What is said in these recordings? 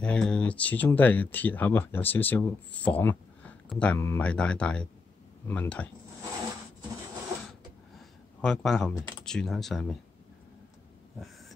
誒，始終都係鐵盒啊，有少少晃啊，咁但係唔係太大問題。開關後面轉喺上面，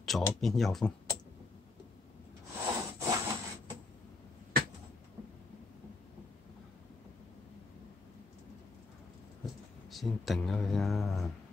左邊右風，先定咗佢先。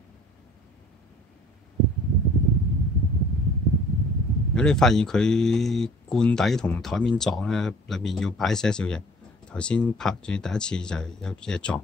如果你發現佢罐底同台面撞咧，裏面要擺些少嘢。頭先拍住第一次就有嘢撞，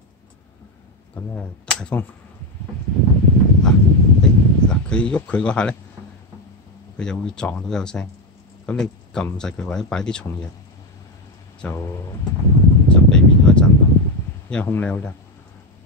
咁咧大風嗱，誒嗱佢喐佢嗰下咧，佢就會撞到有聲。咁你撳實佢或者擺啲重嘢，就就避免咗震動。因為空咧好，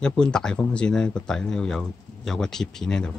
一般大風扇咧個底咧要有有個鐵片喺度。